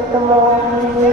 ਕੁਤਮੋਹੀ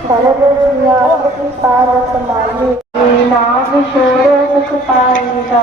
ਸਰਬ ਸਿਆਸਤੀ ਪਾਰਤ ਮਾਲੀ ਨਾਮ ਛੋੜ ਸੁਖ ਪਾਈਦਾ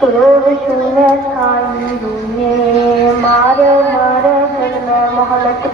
ਸਰੋਵ ਸ਼ੂਨਿ ਥਾਈ ਰੂਨੇ ਮਾਰ ਮਾਰ ਕਰਨਾ ਮਹਲਤ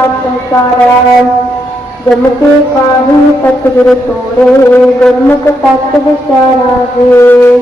ਕਰਿਆ ਪ੍ਰਸਾਰਾ ਜਮ ਕੇ ਪਾਣੀ ਸਤਿਗੁਰ ਤੋੜੇ ਗੁਰਮੁਖ ਤਤ ਵਿਚਾਰਾ ਹੈ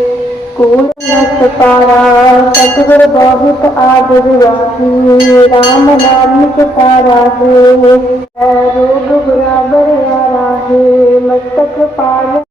ਕੂੜ ਨਸ ਪਾਰਾ ਸਤਿਗੁਰ ਬਹੁਤ ਆਦ ਵਿਵਾਹੀ। ਰਾਮ ਨਾਮ ਚਤਾਰਾ ਹੈ ਰੋਗ ਬਰਾਬਰ ਆਰਾ ਹੈ ਮਸਤਕ ਪਾਲ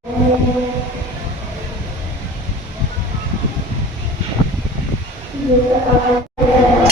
ਅੰਤਰ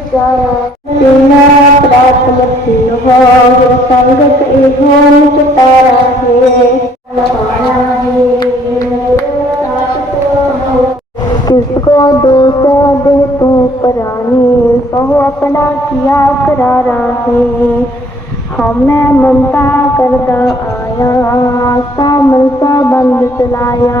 बतलाया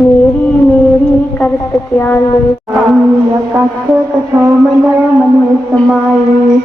मेरी मेरी करत क्या ले कथ कथो मन समाये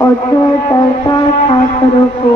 और ओठ तरता था करो को।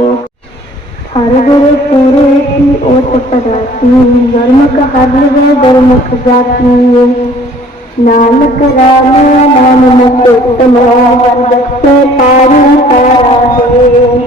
हर गुरे पूरे की ओत पराती गर्म का हर गुरु गर्म जाती। नानक राम नाम मुतम से पारी तारा मारी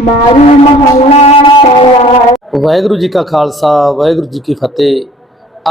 मारू महल्ला तारा ਵਾਹਿਗੁਰੂ ਜੀ ਕਾ ਖਾਲਸਾ, ਵਾਹਿਗੁਰੂ ਜੀ ਕੀ ਫਤਿਹ।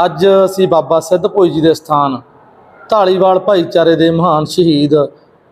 ਅੱਜ ਅਸੀਂ ਬਾਬਾ ਸਿੱਧ ਭੋਈ ਜੀ ਦੇ ਸਥਾਨ ਢਾਲੀਵਾਲ ਭਾਈਚਾਰੇ ਦੇ ਮਹਾਨ ਸ਼ਹੀਦ,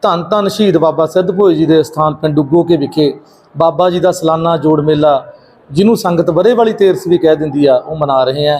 ਧੰਨ ਧੰਨ ਸ਼ਹੀਦ ਬਾਬਾ ਸਿੱਧ ਭੋਈ ਜੀ ਦੇ ਸਥਾਨ ਪਿੰਡ ਡੁੱਗੋ ਕੇ ਵਿਖੇ ਬਾਬਾ ਜੀ ਦਾ ਸਲਾਨਾ ਜੋੜ ਮੇਲਾ, ਜਿਹਨੂੰ ਸੰਗਤ ਬਰੇ ਵਾਲੀ ਤੇਰਸ ਵੀ ਕਹਿ ਦਿੰਦੀ ਆ, ਉਹ ਮਨਾ ਰਹੇ ਆ।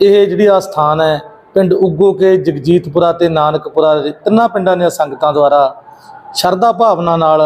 ਇਹ ਜਿਹੜੀ ਆ ਸਥਾਨ ਹੈ, ਪਿੰਡ ਉੱਗੋ ਕੇ ਜਗਜੀਤਪੁਰਾ ਤੇ ਨਾਨਕਪੁਰਾ ਦੇ ਤਿੰਨਾਂ ਪਿੰਡਾਂ ਦੀਆਂ ਸੰਗਤਾਂ ਦੁਆਰਾ ਸ਼ਰਧਾ ਭਾਵਨਾ ਨਾਲ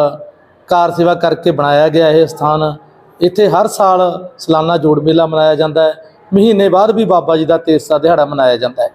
ਕਾਰ ਸੇਵਾ ਕਰਕੇ ਬਣਾਇਆ ਗਿਆ ਇਹ ਸਥਾਨ। ਇੱਥੇ ਹਰ ਸਾਲ ਸਾਲਾਨਾ ਜੋੜ ਮੇਲਾ ਮਨਾਇਆ ਜਾਂਦਾ ਹੈ। ਮਹੀਨੇ ਬਾਅਦ ਵੀ ਬਾਬਾ ਜੀ ਦਾ ਤੇਸਰਾ ਦਿਹਾੜਾ ਮਨਾਇਆ ਜਾਂਦਾ ਹੈ।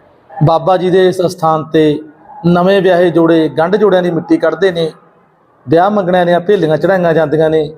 ਬਾਬਾ ਜੀ ਦੇ ਇਸ ਸਥਾਨ ਤੇ ਨਵੇਂ ਵਿਆਹੇ ਜੋੜੇ, ਗੰਢ ਜੋੜਿਆਂ ਦੀ ਮਿੱਟੀ ਕੱਢਦੇ ਨੇ। ਵਿਆਹ ਮੰਗਣਿਆਂ ਦੀਆਂ ਭੇਲੀਆਂ ਚੜਾਈਆਂ ਜਾਂਦੀਆਂ ਨੇ।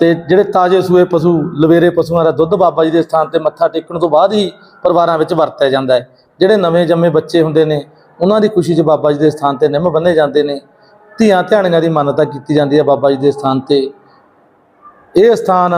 ਤੇ ਜਿਹੜੇ ਤਾਜ਼ੇ ਸੂਏ ਪਸ਼ੂ, ਲਵੇਰੇ ਪਸ਼ੂਆਂ ਦਾ ਦੁੱਧ ਬਾਬਾ ਜੀ ਦੇ ਸਥਾਨ ਤੇ ਮੱਥਾ ਟੇਕਣ ਤੋਂ ਬਾਅਦ ਹੀ ਪਰਿਵਾਰਾਂ ਵਿੱਚ ਵਰਤਿਆ ਜਾਂਦਾ ਹੈ। ਜਿਹੜੇ ਨਵੇਂ ਜੰਮੇ ਬੱਚੇ ਹੁੰਦੇ ਨੇ, ਉਹਨਾਂ ਦੀ ਖੁਸ਼ੀ 'ਚ ਬਾਬਾ ਜੀ ਦੇ ਸਥਾਨ ਤੇ ਨਿੰਮ ਬੰਨੇ ਜਾਂਦੇ ਨੇ। ਧੀਆਂ ਧਿਆਣੀਆਂ ਦੀ ਮਾਨਤਾ ਕੀਤੀ ਜਾਂਦੀ ਹੈ ਬਾਬਾ ਜੀ ਦੇ ਸਥਾਨ ਤੇ। ਇਹ ਸਥਾਨ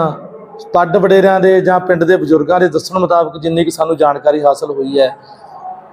ਪੱਡ ਵਡੇਰਿਆਂ ਦੇ ਜਾਂ ਪਿੰਡ ਦੇ ਬਜ਼ੁਰਗਾਂ ਦੇ ਦੱਸਣ ਮੁਤਾਬਕ ਜਿੰਨੀ ਕਿ ਸਾਨੂੰ ਜਾਣਕਾਰੀ ਹਾਸਲ ਹੋਈ ਹੈ।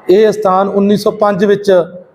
ਇਹ ਸਥਾਨ 1905 ਵਿੱਚ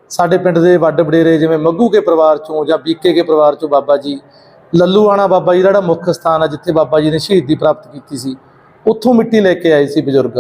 ਸਾਡੇ ਪਿੰਡ ਦੇ ਵੱਡ ਵਡੇਰੇ ਜਿਵੇਂ ਮੱਗੂ ਕੇ ਪਰਿਵਾਰ ਚੋਂ ਜਾਂ ਬੀਕੇ ਕੇ ਪਰਿਵਾਰ ਚੋਂ ਬਾਬਾ ਜੀ ਲੱਲੂਆਣਾ ਬਾਬਾ ਜੀ ਦਾ ਜਿਹੜਾ ਮੁੱਖ ਸਥਾਨ ਹੈ ਜਿੱਥੇ ਬਾਬਾ ਜੀ ਨੇ ਸ਼ਹੀਦੀ ਪ੍ਰਾਪਤ ਕੀਤੀ ਸੀ, ਉੱਥੋਂ ਮਿੱਟੀ ਲੈ ਕੇ ਆਏ ਸੀ ਬਜ਼ੁਰਗ।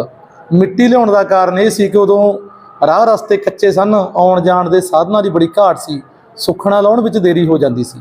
ਮਿੱਟੀ ਲਿਆਉਣ ਦਾ ਕਾਰਨ ਇਹ ਸੀ ਕਿ ਉਦੋਂ ਰਾਹ ਰਸਤੇ ਕੱਚੇ ਸਨ, ਆਉਣ ਜਾਣ ਦੇ ਸਾਧਨਾਂ ਦੀ ਬੜੀ ਘਾਟ ਸੀ, ਸੁੱਖਣਾ ਲਾਉਣ ਵਿੱਚ ਦੇਰੀ ਹੋ ਜਾਂਦੀ ਸੀ।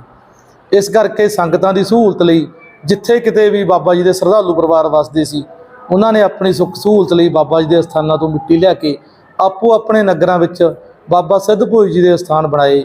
ਇਸ ਕਰਕੇ ਸੰਗਤਾਂ ਦੀ ਸਹੂਲਤ ਲਈ ਜਿੱਥੇ ਕਿਤੇ ਵੀ ਬਾਬਾ ਜੀ ਦੇ ਸ਼ਰਧਾਲੂ ਪਰਿਵਾਰ ਵਸਦੇ ਸੀ, ਉਹਨਾਂ ਨੇ ਆਪਣੀ ਸੁੱਖ ਸਹੂਲਤ ਲਈ ਬਾਬਾ ਜੀ ਦੇ ਸਥਾਨਾਂ ਤੋਂ ਮਿੱਟੀ ਲਿਆ ਕੇ ਆਪੋ ਆਪਣੇ ਨਗਰਾਂ ਵਿੱਚ ਬਾਬਾ ਸਿੱਧ ਭੋਈ ਜੀ ਦੇ ਸਥਾਨ ਬਣਾਏ।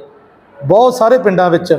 ਬਹੁਤ ਸਾਰੇ ਪਿੰਡਾਂ ਵਿੱਚ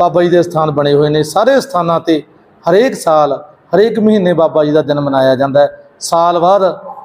ਬਾਬਾ ਜੀ ਦੇ ਸਥਾਨ ਬਣੇ ਹੋਏ ਨੇ। ਸਾਰੇ ਸਥਾਨਾਂ ਤੇ ਹਰੇਕ ਸਾਲ, ਹਰੇਕ ਮਹੀਨੇ ਬਾਬਾ ਜੀ ਦਾ ਦਿਨ ਮਨਾਇਆ ਜਾਂਦਾ ਹੈ। ਸਾਲ ਬਾਅਦ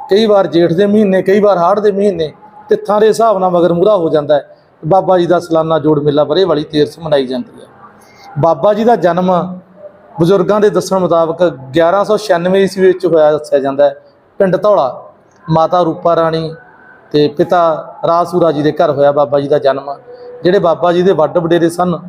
ਕਈ ਵਾਰ ਜੇਠ ਦੇ ਮਹੀਨੇ, ਕਈ ਵਾਰ ਹਾੜ੍ਹ ਦੇ ਮਹੀਨੇ, ਤਿੱਥਾਂ ਦੇ ਹਿਸਾਬ ਨਾਲ ਮਗਰ ਮੂਰਾ ਹੋ ਜਾਂਦਾ ਹੈ। ਬਾਬਾ ਜੀ ਦਾ ਸਲਾਨਾ ਜੋੜ ਮੇਲਾ ਬਰੇ ਵਾਲੀ ਤੇਰਸ ਮਨਾਈ ਜਾਂਦੀ ਹੈ। ਬਾਬਾ ਜੀ ਦਾ ਜਨਮ ਬਜ਼ੁਰਗਾਂ ਦੇ ਦੱਸਣ ਮੁਤਾਬਕ 1196 ਈਸਵੀ ਵਿੱਚ ਹੋਇਆ ਦੱਸਿਆ ਜਾਂਦਾ ਹੈ। ਪਿੰਡ ਧੌਲਾ, ਮਾਤਾ ਰੂਪਾ ਰਾਣੀ ਤੇ ਪਿਤਾ ਰਾਸੂਰਾ ਜੀ ਦੇ ਘਰ ਹੋਇਆ ਬਾਬਾ ਜੀ ਦਾ ਜਨਮ, ਜਿਹੜੇ ਬਾਬਾ ਜੀ ਦੇ ਵੱਡ ਵਡੇਰੇ ਸਨ,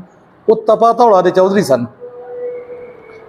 ਉਹ ਤਪਾ ਧੌਲਾ ਦੇ ਚੌਧਰੀ ਸਨ।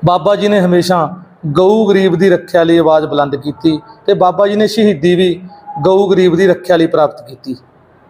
ਬਾਬਾ ਜੀ ਨੇ ਹਮੇਸ਼ਾ ਗਊ ਗਰੀਬ ਦੀ ਰੱਖਿਆ ਲਈ ਆਵਾਜ਼ ਬੁਲੰਦ ਕੀਤੀ ਤੇ ਬਾਬਾ ਜੀ ਨੇ ਸ਼ਹੀਦੀ ਵੀ ਗਊ ਗਰੀਬ ਦੀ ਰੱਖਿਆ ਲਈ ਪ੍ਰਾਪਤ ਕੀਤੀ।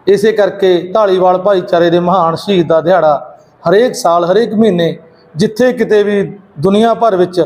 ਇਸੇ ਕਰਕੇ ਢਾਲੀਵਾਲ ਭਾਈਚਾਰੇ ਦੇ ਮਹਾਨ ਸ਼ਹੀਦ ਦਾ ਦਿਹਾੜਾ ਹਰੇਕ ਸਾਲ, ਹਰੇਕ ਮਹੀਨੇ ਜਿੱਥੇ ਕਿਤੇ ਵੀ ਦੁਨੀਆ ਭਰ ਵਿੱਚ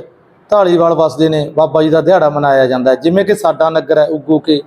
ਢਾਲੀਵਾਲ ਵਸਦੇ ਨੇ। ਬਾਬਾ ਜੀ ਦਾ ਦਿਹਾੜਾ ਮਨਾਇਆ ਜਾਂਦਾ ਜਿਵੇਂ ਕਿ ਸਾਡਾ ਨਗਰ ਹੈ, ਉਗੂ ਕੇ,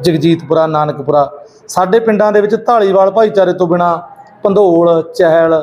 ਜਗਜੀਤਪੁਰਾ, ਨਾਨਕਪੁਰਾ। ਸਾਡੇ ਪਿੰਡਾਂ ਦੇ ਵਿੱਚ ਢਾਲੀਵਾਲ ਭਾਈਚਾਰੇ ਤੋਂ ਬਿਨਾ ਪੰਧੋਲ, ਚਹਿਲ,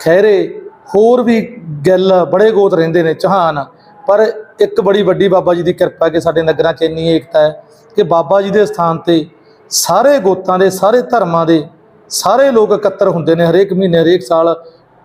ਖਹਿਰੇ, ਹੋਰ ਵੀ ਗਿੱਲ ਬੜੇ ਗੋਤ ਰਹਿੰਦੇ ਨੇ, ਚੌਹਾਨ। ਪਰ ਇੱਕ ਬੜੀ ਵੱਡੀ ਬਾਬਾ ਜੀ ਦੀ ਕਿਰਪਾ ਕਿ ਸਾਡੇ ਨਗਰਾਂ 'ਚ ਇੰਨੀ ਏਕਤਾ ਹੈ ਕਿ ਬਾਬਾ ਜੀ ਦੇ ਸਥਾਨ ਤੇ ਸਾਰੇ ਗੋਤਾਂ ਦੇ, ਸਾਰੇ ਧਰਮਾਂ ਦੇ ਸਾਰੇ ਲੋਕ ਇਕੱਤਰ ਹੁੰਦੇ ਨੇ। ਹਰੇਕ ਮਹੀਨੇ, ਹਰੇਕ ਸਾਲ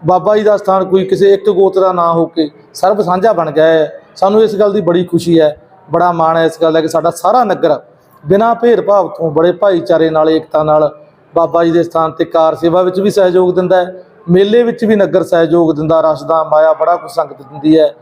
ਬਾਬਾ ਜੀ ਦਾ ਸਥਾਨ ਕੋਈ ਕਿਸੇ ਇੱਕ ਗੋਤ ਦਾ ਨਾ ਹੋ ਕੇ ਸਰਬ ਸਾਂਝਾ ਬਣ ਗਿਆ ਹੈ। ਸਾਨੂੰ ਇਸ ਗੱਲ ਦੀ ਬੜੀ ਖੁਸ਼ੀ ਹੈ। ਬੜਾ ਮਾਣ ਹੈ ਇਸ ਗੱਲ ਦਾ ਕਿ ਸਾਡਾ ਸਾਰਾ ਨਗਰ ਬਿਨਾਂ ਭੇਦਭਾਵ ਤੋਂ ਬੜੇ ਭਾਈਚਾਰੇ ਨਾਲ, ਏਕਤਾ ਨਾਲ ਬਾਬਾ ਜੀ ਦੇ ਸਥਾਨ ਤੇ ਕਾਰ ਸੇਵਾ ਵਿੱਚ ਵੀ ਸਹਿਯੋਗ ਦਿੰਦਾ ਹੈ। ਮੇਲੇ ਵਿੱਚ ਵੀ ਨਗਰ ਸਹਿਯੋਗ ਦਿੰਦਾ, ਰਸਦਾ, ਮਾਇਆ ਬੜਾ ਕੁਝ ਸੰਗਤ ਦਿੰਦੀ ਹੈ।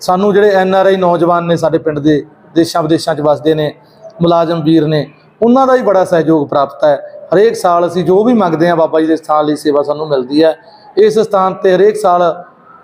ਸਾਨੂੰ ਜਿਹੜੇ ਐਨ ਆਰ ਆਈ ਨੌਜਵਾਨ ਨੇ ਸਾਡੇ ਪਿੰਡ ਦੇ ਦੇਸ਼ਾਂ ਵਿਦੇਸ਼ਾਂ 'ਚ ਵਸਦੇ ਨੇ, ਮੁਲਾਜ਼ਮ ਵੀਰ ਨੇ, ਉਹਨਾਂ ਦਾ ਹੀ ਬੜਾ ਸਹਿਯੋਗ ਪ੍ਰਾਪਤ ਹੈ। ਹਰੇਕ ਸਾਲ ਅਸੀਂ ਜੋ ਵੀ ਮੰਗਦੇ ਹਾਂ ਬਾਬਾ ਜੀ ਦੇ ਸਥਾਨ ਲਈ ਸੇਵਾ ਸਾਨੂੰ ਮਿਲਦੀ ਹੈ। ਇਸ ਸਥਾਨ ਤੇ ਹਰੇਕ ਸਾਲ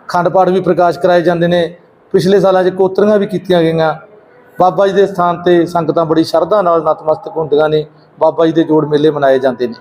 ਖੰਡ ਪਾਠ ਵੀ ਪ੍ਰਕਾਸ਼ ਕਰਾਏ ਜਾਂਦੇ ਨੇ। ਪਿਛਲੇ ਸਾਲਾਂ 'ਚ ਕੋਤਰੀਆਂ ਵੀ ਕੀਤੀਆਂ ਗਈਆਂ। ਬਾਬਾ ਜੀ ਦੇ ਸਥਾਨ ਤੇ ਸੰਗਤਾਂ ਬੜੀ ਸ਼ਰਧਾ ਨਾਲ ਨਤਮਸਤਕ ਹੁੰਦੀਆਂ ਨੇ। ਬਾਬਾ ਜੀ ਦੇ ਜੋੜ ਮੇਲੇ ਮਨਾਏ ਜਾਂਦੇ ਨੇ।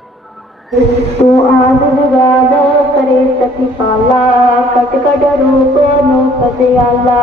ਤੂੰ ਆਦ ਜਗਾਦ ਕਰੇ ਸਤੀ ਪਾਲਾ ਕਟ ਕਟ ਰੂਪ ਨੂੰ ਸਤਿਆਲਾ।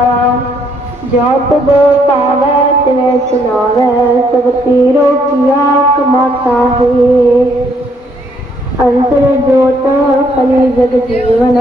ਜੋ ਤੁਧ ਪਾਵੈ ਤਿਵੇਂ ਸੁਨਾਵੈ ਸਭ ਤੀਰੋ ਕੀਆ ਕਮਾਤਾ ਹੈ ਅੰਤਰ ਜੋਤ ਕਲੀ ਜਗ ਜੀਵਨ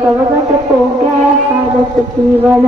ਸਭ ਭੋਗੈ ਸਾਧਤ ਜੀਵਨ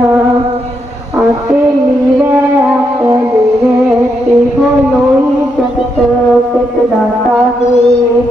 ਆਤੇ ਲੀਵੈ ਆਪੇ ਲੀਵੈ ਤੇ ਹੋ ਲੋਈ ਜਗਤ ਪਿਤ ਦਾਤਾ ਹੈ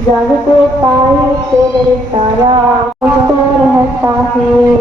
ਜਗ ਪਾਈ ਤੇਰੇ ਸਾਰਾ ਰਹਤਾ ਹੈ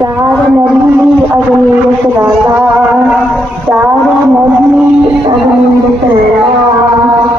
ਚਾਰ ਨਦੀ ਅਗਨੀ ਰਸਲਾਲਾ ਚਾਰ ਨਦੀ ਅਗਨੀ ਰਸਲਾਲਾ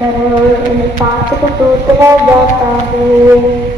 பார்த்துட்டு தூத்துல பார்த்தாங்க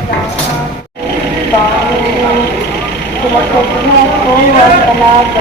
لتجنى الطير القناة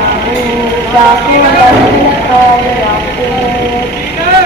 لكن لم يقال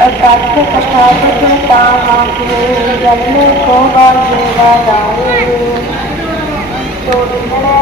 أتت خطابة طاعة جلنے کو باجیرا دارے تو بنا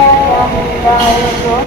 رہے جو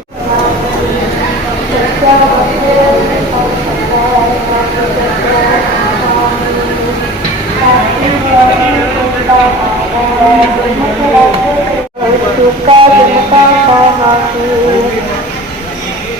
Thank you. كان مطاطا عقيم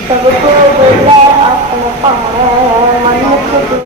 تبكو بالله أصل قهرا والمكتب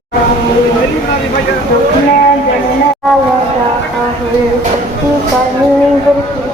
سكنا جننا وساحه تبكي كامل برسي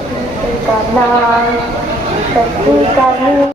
تبكي كامل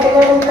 Thank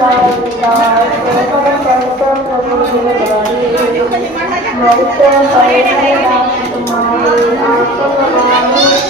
you.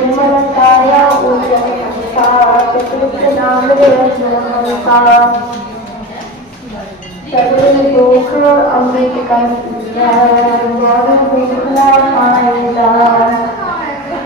ਮੰਤਾਰਿਆ ਉਜਲ ਸੰਤਾ ਸਤਿਗੁਰ ਨਾਮ ਦੇ ਰਸਨਾ ਸਤਿਗੁਰ ਦੁਖ ਅੰਮ੍ਰਿਤ ਕਰ ਲੈ ਮਨ ਬਿਖਲਾ ਪਾਇਦਾ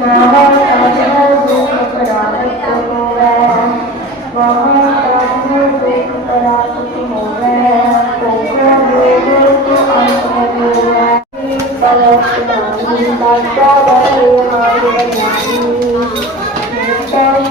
ਨਾਮ ਸਾਜਨ ਦੁਖ ਪ੍ਰਾਪਤ ਹੋਵੇ ਵਾਹ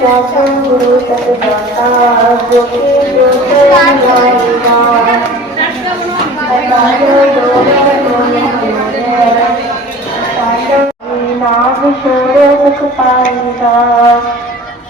ਦਰਸ਼ਨ ਗੁਰੂ ਸਤਿਦਾਤਾ ਜੋਗੀ ਜੋਗੀ ਨਾਈਦਾ ਅਕਾਲ ਦੋਹੇ ਦੋਹੇ ਹੋਏ ਨਾਮ ਸ਼ੋਰੇ ਸੁਖ ਪਾਈਦਾ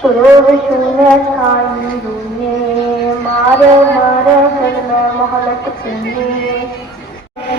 ਸਰੋਵ ਸ਼ੂਨੇ ਖਾਈ ਰੂਨੇ ਮਾਰ ਮਾਰ ਫਲ ਮੈਂ ਮਹਲਕ ਚੁੰਨੇ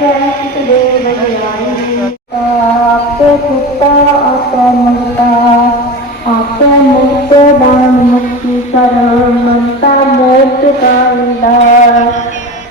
ਜੈ ਸਿਤ ਦੇਵ ਜਾਈ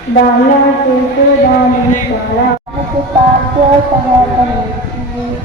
Dana Tutu Dana Nikola Sipasya Sahagani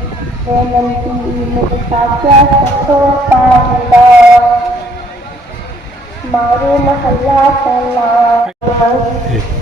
Venanti Mutasya Sato Pahanda Mari Mahalla Sala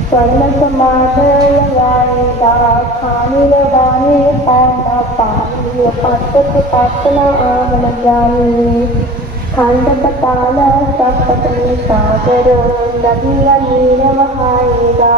Swarna Samadala Yanida Khamila Vani Panda Pahali Patta Patana Avanajani खंड बताल सब पत्नी सागरो नदी नीर बहाएगा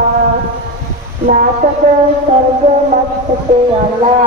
नाटक सर्व मत से आला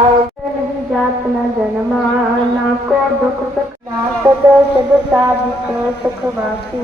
जात न जन्मा ना को दुख सुख नाटक सब साधिक सुखवासी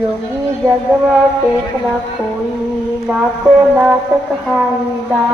योगी जगवा देख ना कोई ना को नाटक हाईदा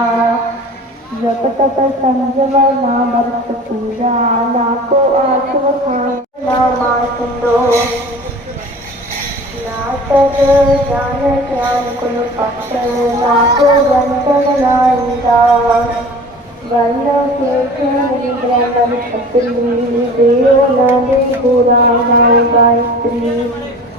जप तप संजवा ना मर्त पूजा ना को आत्म ਆਸ ਵਖਾਣ ਨਾ ਮਾਸੰਦੋ ਨਾ ਤਦ ਜਾਣ ਗਿਆਨ ਕੁਲ ਪਤ ਨਾ ਕੋ ਜੰਤਨ ਨਾਈਦਾ ਵਰਨ ਕੇ ਖੇਰੀ ਗ੍ਰਹਿ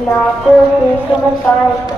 ਪਤਲੀ ਦੇਵ ਨਾਮੇ ਗੁਰਾ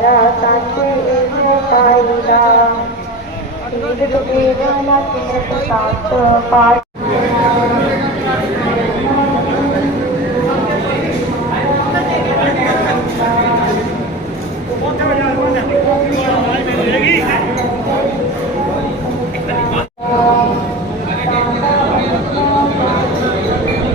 ਨਾਮ ਗਾਇਤਰੀ ਹੋਮ ਗਗਨ ਵਿਚ ਨਾਵਨ ਨਾ ਕੋ ਪੂਜਾ ਲਾਈਦਾ ਨਾ ਕੋ ਮੁਲਾ ਨਾ ਕੋ ਕਾਜੀ ਨਾ ਕੋ